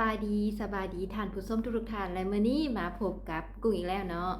บายดีสบายดีท่านผู้ชมทุกท่านและมื้อนี้มาพบกับกุ้งอีกแล้วเนาะ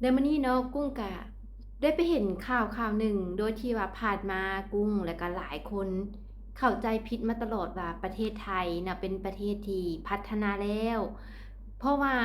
ในมื้อนี้เนาะกุ้งกะได้ไปเห็นข่าวข่าวหนึ่ง โดยที่ว่าผ่านมากุ้งและก็หลายคน เข้าใจผิดมาตลอดว่าประเทศไทยนะเป็นประเทศที่พัฒนาแล้ว เพราะว่า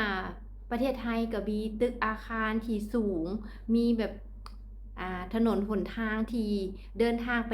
ประเทศไทยก็มีตึกอาคารที่สูง มีแบบถนนหนทางที่เดินทางไป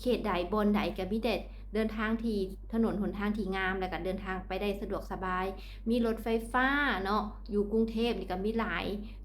เขตใดบนใดก็มีแต่ เดินทางที่ถนนหนทางที่งามแล้วก็เดินทางไปได้สะดวกสบาย มีรถไฟฟ้าเนาะอยู่กรุงเทพนี่ก็มีหลาย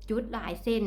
จุดหลายเส้น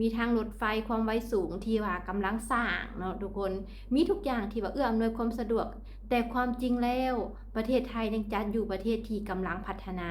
มีทางรถไฟความไวสูงที่ว่ากำลังสร้างเนาะทุกคนมีทุกอย่างที่ว่าเอื้ออำนวยความสะดวก แต่ความจริงแล้วประเทศไทยยังจัดอยู่ประเทศที่กำลังพัฒนา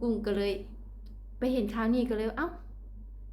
กุ้งก็เลย ไปเห็นข่าวนี้ก็เลยเอ้า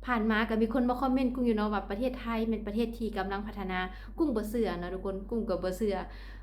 ผ่านมาก็มีคนมาคอมเมนต์กุ้งอยู่เนาะว่าประเทศไทยเป็นประเทศที่กำลังพัฒนากุ้งบ่เชื่อเนาะทุกคนกุ้งก็บ่เชื่อ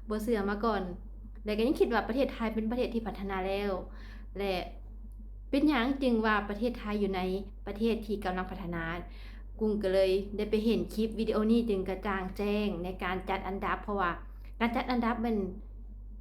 บ่เชื่อมาก่อนแต่ก็ยังคิดว่าประเทศไทยเป็นประเทศที่พัฒนาแล้ว และเป็นหยังจึงว่าประเทศไทยอยู่ในประเทศที่กำลังพัฒนากุ้งก็เลยได้ไปเห็นคลิปวิดีโอนี้จึงกระจ่างแจ้งในการจัดอันดับ เพราะว่าการจัดอันดับมัน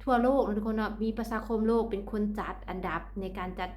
ทั่วโลกนะทุกคนเนาะมีประชาคมโลกเป็นคนจัดอันดับในการจัด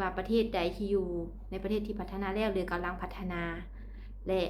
ว่าประเทศใดที่อยู่ในประเทศที่พัฒนาแล้วหรือกำลังพัฒนา และ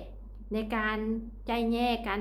ในการใจแยกกัน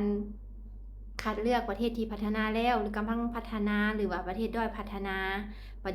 คัดเลือกประเทศที่พัฒนาแล้วหรือกำลังพัฒนาหรือว่าประเทศด้อยพัฒนา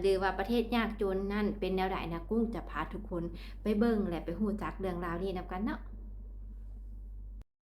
หรือว่าประเทศยากจนนั่นเป็นแนวใดนะกุ้งจะพาทุกคนไปเบิ่งและไปหูจักเรื่องราวนี้นำกันเนาะ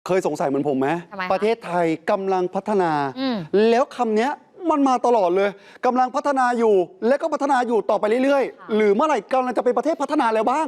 เคยสงสัยเหมือนผมไหมทำไมคะประเทศไทยกำลังพัฒนาอืมแล้วคำเนี้ย มันมาตลอดเลยกำลังพัฒนาอยู่ และก็พัฒนาอยู่ต่อไปเรื่อยค่ะๆหรือเมื่อไหร่กำลังจะเป็นประเทศพัฒนาแล้วบ้าง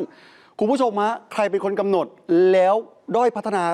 คุณผู้ชมฮะใครเป็นคนกำหนดแล้วด้อยพัฒนา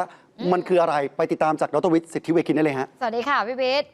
มันคืออะไรไปติดตามจากดรวิทย์สิทธิเวคินได้เลยฮะ สวัสดีค่ะพี่บิ๊ก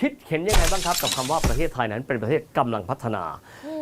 คิดเห็นยังไงบ้างครับกับคำว่าประเทศไทยนั้นเป็นประเทศกำลังพัฒนา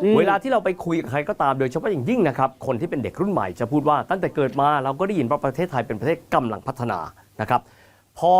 อืมเวลาที่เราไปคุยกับใครก็ตามโดยเฉพาะอย่างยิ่งนะครับ คนที่เป็นเด็กรุ่นใหม่จะพูดว่าตั้งแต่เกิดมาเราก็ได้ยินว่าประเทศไทยเป็นประเทศกำลังพัฒนานะครับ พอ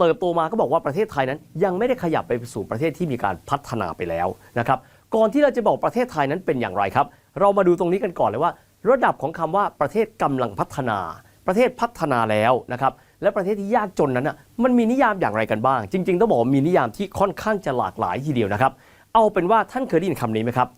เติบโตมาก็บอกว่าประเทศไทยนั้น ยังไม่ได้ขยับไปสู่ประเทศที่มีการพัฒนาไปแล้วนะครับก่อนที่เราจะบอกประเทศไทยนั้นเป็นอย่างไรครับ เรามาดูตรงนี้กันก่อนเลยว่า ระดับของคำว่าประเทศกำลังพัฒนา ประเทศพัฒนาแล้วนะครับและประเทศที่ยากจนนั้นน่ะมันมีนิยามอย่างไรกันบ้าง จริง ๆ ต้องบอกมีนิยามที่ค่อนข้างจะหลากหลายทีเดียวนะครับเอาเป็นว่าท่านเคยได้ยินคำนี้ไหมครับ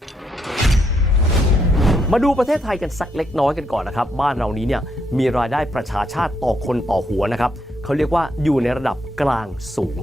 มาดูประเทศไทยกันสักเล็กน้อยกันก่อนนะครับ บ้านเรานี้เนี่ยมีรายได้ประชาชาติต่อคนต่อหัวนะครับ เขาเรียกว่าอยู่ในระดับกลางสูง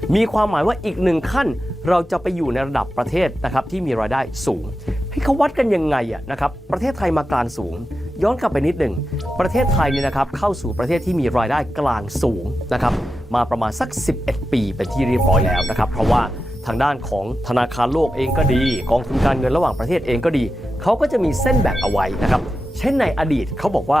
มีความหมายว่าอีกหนึ่งขั้น เราจะไปอยู่ในระดับประเทศนะครับที่มีรายได้สูง ให้เขาวัดกันยังไงอะนะครับประเทศไทยมากลางสูง ย้อนกลับไปนิดหนึ่งประเทศไทยเนี่ยนะครับเข้าสู่ประเทศที่มีรายได้กลางสูงนะครับมาประมาณสัก 11 ปีเป็นที่เรียบร้อยแล้วนะครับเพราะว่าทางด้านของธนาคารโลกเองก็ดี กองทุนการเงินระหว่างประเทศเองก็ดี เขาก็จะมีเส้นแบ่งเอาไว้นะครับ เช่นในอดีตเขาบอกว่า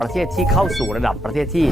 ประเทศที่เข้าสู่ระดับประเทศที่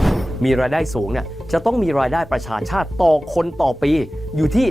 มีรายได้สูงเนี่ยจะต้องมีรายได้ประชาชาติต่อคนต่อปีอยู่ที่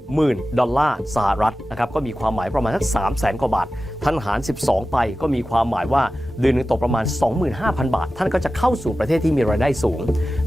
10,000 ดอลลาร์สหรัฐนะครับก็มีความหมายประมาณสัก3 0 0แสนกว่าบาท ท่านหาร 12 ไปก็มีความหมายว่าเดือนนึงตกประมาณ 25,000 บาท ท่านก็จะเข้าสู่ประเทศที่มีรายได้สูง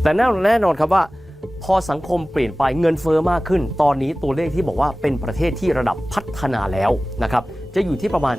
แต่แน่แน่นอนครับว่าพอสังคมเปลี่ยนไปเงินเฟอ้อมากขึ้น ตอนนี้ตัวเลขที่บอกว่าเป็นประเทศที่ระดับพัฒนาแล้วนะครับ จะอยู่ที่ประมาณ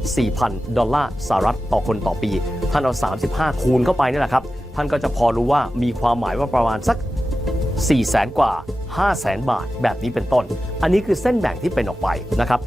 14,000 ดอลลาร์สหรัฐต่อคนต่อปี ท่านเอา 35 คูณเข้าไปนี่แหละครับ ท่านก็จะพอรู้ว่ามีความหมายว่าประมาณสัก4แสนกว่า5แสนบาทแบบนี้เป็นต้น อันนี้คือเส้นแบ่งที่เป็นออกไปนะครับ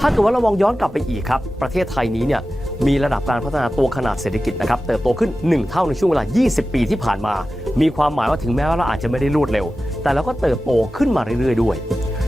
ถ้าเกิดว่าเรามองย้อนกลับไปอีกครับ ประเทศไทยนี้เนี่ยมีระดับการพัฒนาตัวขนาดเศรษฐกิจนะครับเติบโตขึ้น 1 เท่าในช่วงเวลา 20 ปีที่ผ่านมา มีความหมายว่าถึงแม้ว่าเราอาจจะไม่ได้รวดเร็ว แต่เราก็เติบโตขึ้นมาเรื่อยๆด้วย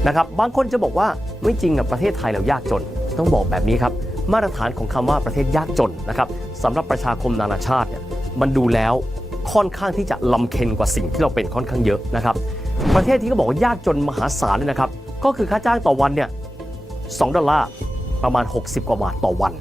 นะครับบางคนจะบอกว่าไม่จริงกับประเทศไทยเรายากจน ต้องบอกแบบนี้ครับมาตรฐานของคำว่าประเทศยากจนนะครับสำหรับประชาคมนานาชาติเนี่ยมันดูแล้ว ค่อนข้างที่จะลำเค็นกว่าสิ่งที่เราเป็นค่อนข้างเยอะนะครับ ประเทศที่เขาบอกว่ายากจนมหาศาลเลยนะครับ ก็คือค่าจ้างต่อวันเนี่ย2ดอลลาร์ประมาณ 60 กว่าบาทต่อวัน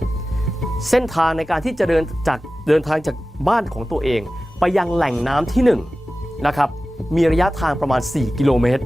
เส้นทางในการที่จะเดินจากเดินทางจากบ้านของตัวเอง ไปยังแหล่งน้ำที่1นะครับมีระยะทางประมาณ 4 กิโลเมตร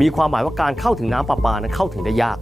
มีความหมายว่าการเข้าถึงน้ำประปานั้นเข้าถึงได้ยาก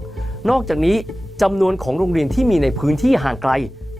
นอกจากนี้จำนวนของโรงเรียนที่มีในพื้นที่ห่างไกล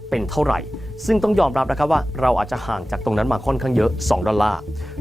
เป็นเท่าไหร่ ซึ่งต้องยอมรับนะครับว่าเราอาจจะห่างจากตรงนั้นมาค่อนข้างเยอะ 2 ดอลลาร์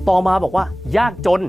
ต่อมาบอกว่ายากจน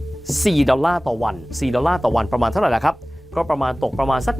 4 ดอลลาร์ต่อวัน 4 ดอลลาร์ต่อวันประมาณเท่าไหร่ละครับ ก็ประมาณตกประมาณสัก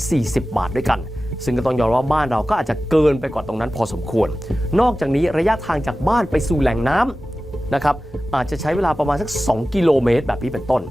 140 บาทด้วยกัน ซึ่งก็ต้องยอมว่าบ้านเราก็อาจจะเกินไปกว่าตรงนั้นพอสมควร นอกจากนี้ระยะทางจากบ้านไปสู่แหล่งน้ำนะครับอาจจะใช้เวลาประมาณสัก 2 กิโลเมตรแบบนี้เป็นต้น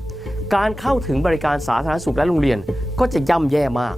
การเข้าถึงบริการสาธารณสุขและโรงเรียนก็จะย่ำแย่มาก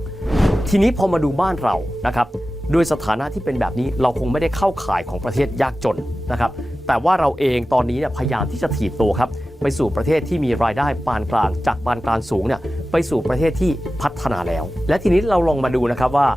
ทีนี้พอมาดูบ้านเรานะครับ ด้วยสถานะที่เป็นแบบนี้เราคงไม่ได้เข้าข่ายของประเทศยากจนนะครับแต่ว่าเราเองตอนนี้เนี่ยพยายามที่จะถีบตัวครับไปสู่ประเทศที่มีรายได้ปานกลาง จากปานกลางสูงเนี่ยไปสู่ประเทศที่พัฒนาแล้ว และทีนี้เราลองมาดูนะครับว่า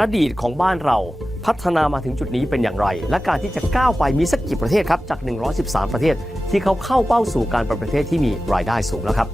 อดีตของบ้านเราพัฒนามาถึงจุดนี้เป็นอย่างไร และการที่จะก้าวไปมีสักกี่ประเทศครับจาก 113 ประเทศที่เขาเข้าเป้าสู่การเป็นประเทศที่มีรายได้สูงแล้วครับ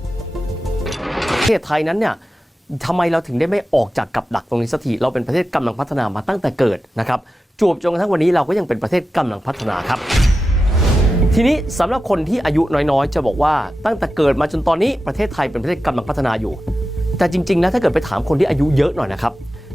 ประเทศไทยนั้นเนี่ย ทำไมเราถึงได้ไม่ออกจากกับดักตรงนี้สักทีเราเป็นประเทศกำลังพัฒนามาตั้งแต่เกิดนะครับจวบจนกระทั่งวันนี้เราก็ยังเป็นประเทศกำลังพัฒนาครับ ทีนี้สำหรับคนที่อายุน้อยๆ จะบอกว่าตั้งแต่เกิดมาจนตอนนี้ประเทศไทยเป็นประเทศกำลังพัฒนาอยู่ แต่จริงๆนะถ้าเกิดไปถามคนที่อายุเยอะหน่อยนะครับ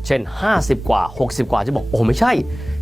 เช่น 50 กว่า 60 กว่าจะบอกโอ้ไม่ใช่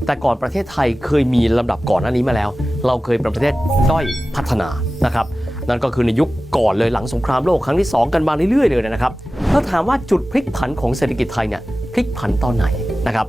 แต่ก่อนประเทศไทยเคยมีลำดับก่อนหน้านี้มาแล้ว เราเคยเป็นประเทศด้อยพัฒนานะครับนั่นก็คือในยุคก่อนเลยหลังสงครามโลกครั้งที่ 2 กันมาเรื่อยๆเลยนะครับ ถ้าถามว่าจุดพลิกผันของเศรษฐกิจไทยเนี่ยพลิกผันตอนไหนนะครับ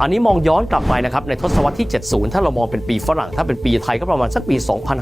อันนี้มองย้อนกลับไปนะครับในทศวรรษที่ 70 ถ้าเรามองเป็นปีฝรั่ง ถ้าเป็นปีไทยก็ประมาณสักปี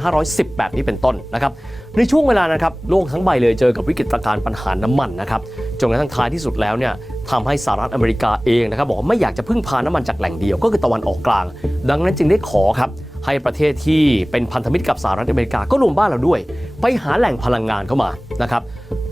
2510 แบบนี้เป็นต้นนะครับในช่วงเวลานะครับโลกทั้งใบเลยเจอกับวิกฤตการณ์ปัญหาน้ำมันนะครับจนกระทั่งท้ายที่สุดแล้วเนี่ยทำให้สหรัฐอเมริกาเองนะครับบอกว่าไม่อยากจะพึ่งพาน้ำมันจากแหล่งเดียวก็คือตะวันออกกลาง ดังนั้นจึงได้ขอครับ ให้ประเทศที่เป็นพันธมิตรกับสหรัฐอเมริกาก็รวมบ้านเราด้วย ไปหาแหล่งพลังงานเข้ามานะครับ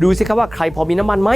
ดูสิครับว่าใครพอมีน้ำมันไหม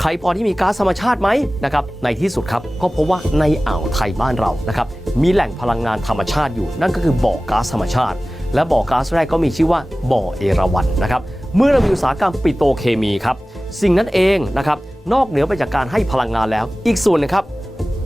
ใครพอที่มีก๊าซธรรมชาติไหมนะครับในที่สุดครับก็พบว่าในอ่าวไทยบ้านเรานะครับมีแหล่งพลังงานธรรมชาติอยู่ นั่นก็คือบ่อก๊าซธรรมชาติ และบ่อก๊าซแรกก็มีชื่อว่าบ่อเอราวัณนะครับเมื่อเรามีอุตสาหกรรมปิโตเคมีครับสิ่งนั้นเองนะครับนอกเหนือไปจากการให้พลังงานแล้ว อีกส่วนนะครับ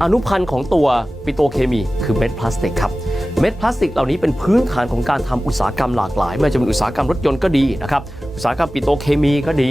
อนุพันธ์ของตัวปิโตเคมีคือเม็ดพลาสติกครับ เม็ดพลาสติกเหล่านี้เป็นพื้นฐานของการทำอุตสาหกรรมหลากหลายไม่ว่าจะเป็นอุตสาหกรรมรถยนต์ก็ดีนะครับอุตสาหกรรมปิโตรเคมีก็ดี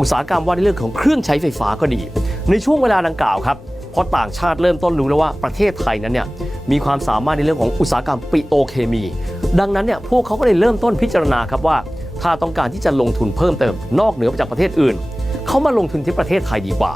อุตสาหกรรมว่าในเรื่องของเครื่องใช้ไฟฟ้าก็ดี ในช่วงเวลาดังกล่าวครับพอต่างชาติเริ่มต้นรู้แล้วว่าประเทศไทยนั้นเนี่ยมีความสามารถในเรื่องของอุตสาหกรรมปิโตรเคมี ดังนั้นเนี่ยพวกเขาก็เลยเริ่มต้นพิจารณาครับว่า ถ้าต้องการที่จะลงทุนเพิ่มเติมนอกเหนือไปจากประเทศอื่น เขามาลงทุนที่ประเทศไทยดีกว่า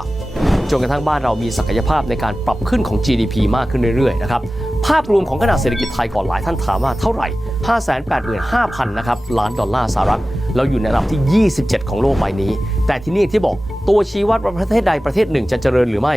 จนกระทั่งบ้านเรามีศักยภาพในการปรับขึ้นของ GDP มากขึ้นเรื่อยๆนะครับ ภาพรวมของขนาดเศรษฐกิจไทยก่อนหลายท่านถามว่าเท่าไหร่ 585,000นะครับล้านดอลลาร์สหรัฐ เราอยู่ในอันดับที่ 27 ของโลกใบนี้ แต่ที่นี่ที่บอกตัวชี้วัดว่าประเทศใดประเทศหนึ่งจะเจริญหรือไม่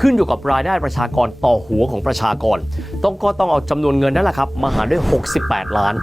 ขึ้นอยู่กับรายได้ประชากรต่อหัวของประชากร ต้องก็ต้องเอาจำนวนเงินนั่นแหละครับมาหารด้วย 68 ล้าน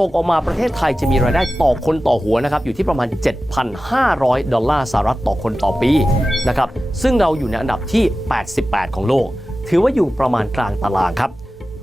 ตกออกมาประเทศไทยจะมีรายได้ต่อคนต่อหัวนะครับอยู่ที่ประมาณ 7,500 ดอลลาร์สหรัฐต่อคนต่อปีนะครับซึ่งเราอยู่ในอันดับที่ 88 ของโลก ถือว่าอยู่ประมาณกลางตารางครับ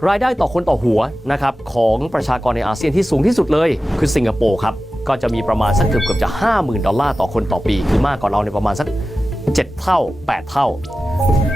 รายได้ต่อคนต่อหัวนะครับของประชากรในอาเซียนที่สูงที่สุดเลยคือสิงคโปร์ครับก็จะมีประมาณสักเกือบเกือบจะ 50,000 ดอลลาร์ต่อคนต่อปี คือมากกว่าเราในประมาณสัก 7 เท่า 8 เท่า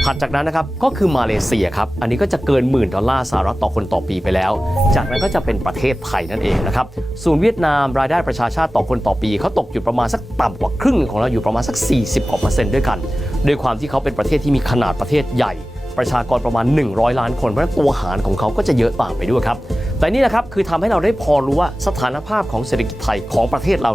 ถัดจากนั้นนะครับก็คือมาเลเซียครับ อันนี้ก็จะเกินหมื่นดอลลาร์สหรัฐต่อคนต่อปีไปแล้ว จากนั้นก็จะเป็นประเทศไทยนั่นเองนะครับ ส่วนเวียดนามรายได้ประชาชาติต่อคนต่อปีเขาตกอยู่ประมาณสักต่ำกว่าครึ่งหนึ่งของเราอยู่ประมาณสัก 40กว่าเปอร์เซ็นต์ด้วยกัน ด้วยความที่เขาเป็นประเทศที่มีขนาดประเทศใหญ่ ประชากรประมาณ 100 ล้านคนเพราะฉะนั้นตัวหารของเขาก็จะเยอะตามไปด้วยครับ แต่นี่แหละครับคือทำให้เราได้พอรู้ว่าสถานภาพของเศรษฐกิจไทยของประเทศเหล่า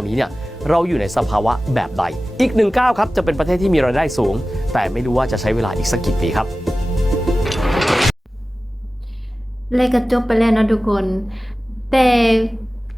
นี้เนี่ยเราอยู่ในสภาวะแบบใด อีกหนึ่งก้าวครับจะเป็นประเทศที่มีรายได้สูง แต่ไม่รู้ว่าจะใช้เวลาอีกสักกี่ปีครับเลยก็จบไปแล้วนะทุกคน แต่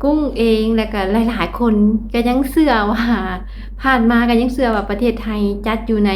กุ้งเองและก็หลาย ๆ คนก็ยังเชื่อว่า ผ่านมาก็ยังเชื่อว่าประเทศไทยจัดอยู่ใน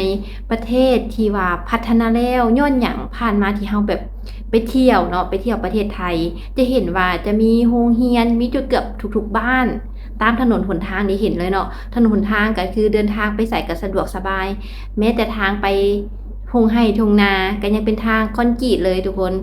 ประเทศที่ว่าพัฒนาแล้วย้อนหยังผ่านมาที่เฮาแบบไปเที่ยวเนาะไปเที่ยวประเทศไทย จะเห็นว่าจะมีโรงเรียนมีจุดเกือบทุก ๆ บ้านตามถนนหนทางนี่เห็นเลยเนาะถนนหนทางก็คือเดินทางไปใส่ก็สะดวกสบาย แม้แต่ทางไปทงไห้ทงนาก็ยังเป็นทางคอนกรีตเลยทุกคน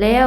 แล้ว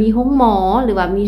มีห้องหมอหรือว่ามี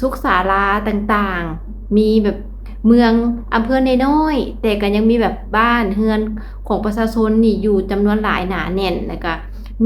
สุขศาลาต่างๆ มีแบบเมืองอำเภอในน้อย แต่ก็ยังมีแบบบ้านเฮือนของประชาชนนี่อยู่จำนวนหลายหนาแน่นแล้วก็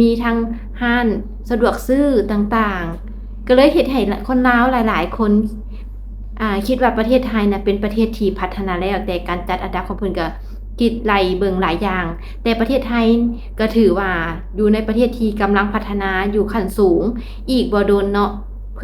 มีทั้งห้านสะดวกซื้อต่างๆ ก็เลยเห็นให้คนลาวหลายๆ คนอ่าคิดว่าประเทศไทยนะเป็นประเทศที่พัฒนาแล้วแต่การจัดอันดับของเพิ่นก็กิดไหลเบิงหลายอย่าง แต่ประเทศไทยก็ถือว่าอยู่ในประเทศที่กำลังพัฒนาอยู่ขั้นสูง อีกบ่โดนเนาะ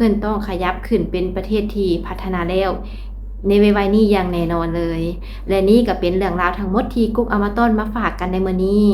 พื่อนต้องขยับขึ้นเป็นประเทศที่พัฒนาแล้วในไวๆนี้อย่างแน่นอนเลย และนี่ก็เป็นเรื่องราวทั้งหมดที่กุ๊กเอามาต้อนมาฝากกันในเมื่อนี้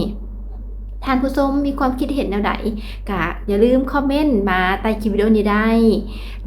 ท่านผู้ชมมีความคิดเห็นแนวใดกะอย่าลืมคอมเมนต์มาใต้คลิปวิดีโอนี้ได้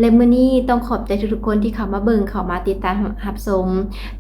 และมื้อนี้ต้องขอบใจทุกๆคนที่เข้ามาเบิ่งเข้ามาติดตามรับชม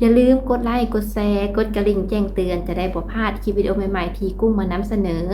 อย่าลืมกดไลค์กดแชร์กดกระดิ่งแจ้งเตือนจะได้บ่พลาดคลิปวิดีโอใหม่ๆที่กุ้งมานำเสนอ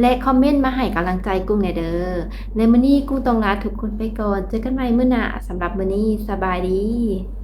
และคอมเมนต์มาให้กำลังใจกุ้งแหน่เด้อและมื้อนี้กุ้งต้องลาทุกคนไปก่อน เจอกันใหม่มื้อหน้าสำหรับมื้อนี้สบายดี